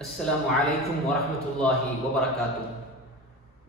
அஸ்லாம் அலைக்கும் வரமத்துல்லாஹி வபரகாத்து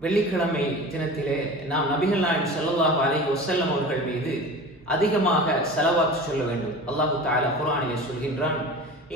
வெள்ளிக்கிழமை தினத்திலே நாம் நபிகள் நாயன் ஸல்லல்லாஹு அலை வசல்லம் அவர்கள் மீது அதிகமாக செலவாத்து சொல்ல வேண்டும். அல்லாஹு தஆலா குரானிலே சொல்கின்றான்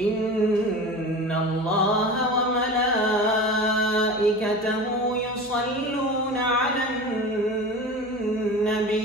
இன்னல்லாஹ வ மலாயிகதஹு யுஸல்லூன அலன் நபி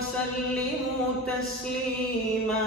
وسلموا تسليما.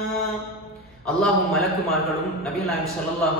அல்லாஹும் மலக்குமார்களும் நபிகள் நாயகம் ஸல்லல்லாஹு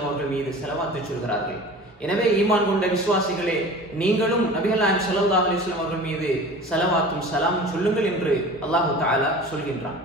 அவர்கள் மீது செலவாத்து சொல்கிறார்கள். எனவே ஈமான் கொண்ட விசுவாசிகளே நீங்களும் நபிகள் நாயகம் ஸல்லல்லாஹு அலைஹி அவர்கள் மீது செலவாத்தும் சலாம் சொல்லுங்கள் என்று அல்லாஹு தாலா சொல்கின்றான்.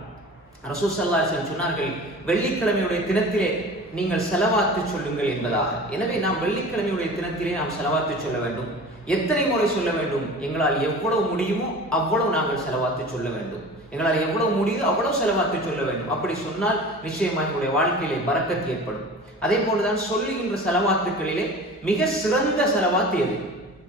ரசூ ஸல்லல்லாஹு சொன்னார்கள் வெள்ளிக்கிழமையுடைய தினத்திலே நீங்கள் செலவாத்து சொல்லுங்கள் என்பதாக. எனவே நாம் வெள்ளிக்கிழமையுடைய தினத்திலே நாம் செலவாத்து சொல்ல வேண்டும். எத்தனை முறை சொல்ல வேண்டும்? எங்களால் எவ்வளவு முடியுமோ அவ்வளவு நாங்கள் செலவாத்து சொல்ல வேண்டும். எங்களால் எவ்வளவு முடியுதோ அவ்வளவு செலவாத்து சொல்ல வேண்டும். அப்படி சொன்னால் நிச்சயமா எங்களுடைய வாழ்க்கையிலே பறக்கத்து ஏற்படும். அதே போலதான் சொல்லுகின்ற செலவாத்துக்களிலே மிக சிறந்த செலவாத்து எது?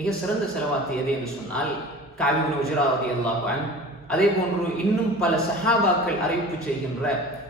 மிக சிறந்த செலவாத்து எது என்று சொன்னால் காவிபின் உஜராவதி அல்லாஹான் அதே போன்று இன்னும் பல சஹாபாக்கள் அறிவிப்பு செய்கின்ற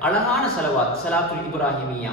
அழகான செலவாத் சலாத்துல் இப்ராஹிமியா.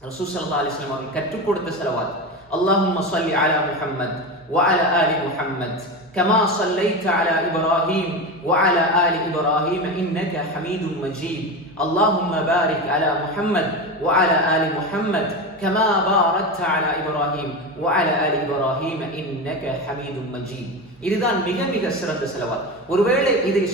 ரசூல் ஸல்லல்லாஹு அலைஹி வஸல்லம் அவர்கள் கற்றுக் கொடுத்த செலவாத் اللهم صل على محمد وعلى آل محمد كما صليت على إبراهيم وعلى آل إبراهيم إنك حميد مجيد اللهم بارك على محمد وعلى آل محمد كما باركت على إبراهيم وعلى آل إبراهيم إنك حميد مجيد இதுதான் மிக மிக சிறந்த செலவாத் ஒருவேளை இதை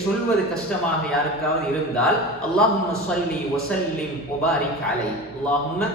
சொல்வது கஷ்டமாக யாருக்காவது இருந்தால் அல்லாஹும்ம சொல்லி வசல்லிம் ஒபாரிக் அலை அல்லாஹும்ம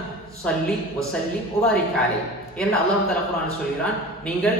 சொல்லி வசல்லிம் ஒபாரிக் அலை என்ன அல்லாஹ் தலா குரான் சொல்கிறான்? நீங்கள்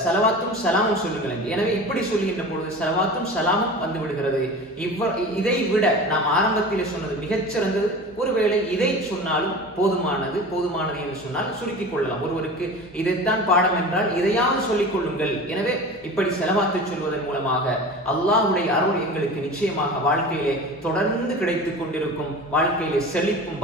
செலவாத்தும் சலாமும் சொல்லுங்கள் எனவே இப்படி சொல்லுகின்ற பொழுது செலவாத்தும் சலாமும் வந்து விடுகிறது. இவ்வ இதை விட நாம் ஆரம்பத்திலே சொன்னது மிகச்சிறந்தது. ஒருவேளை இதை சொன்னாலும் போதுமானது போதுமானது என்று சொன்னால் சுருக்கிக் கொள்ளலாம். ஒருவருக்கு இதைத்தான் பாடம் என்றால் இதையாவது சொல்லிக் கொள்ளுங்கள். எனவே இப்படி செலவாத்து சொல்வதன் மூலமாக அல்லாஹுடைய அருள் எங்களுக்கு நிச்சயமாக வாழ்க்கையிலே தொடர்ந்து கிடைத்துக் கொண்டிருக்கும். வாழ்க்கையிலே செழிப்பும்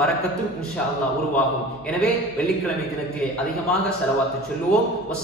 வரக்கத்தும் உருவாகும். எனவே வெள்ளிக்கிழமை தினத்திலே அதிகமாக செலவாத்து சொல்லுவோம்.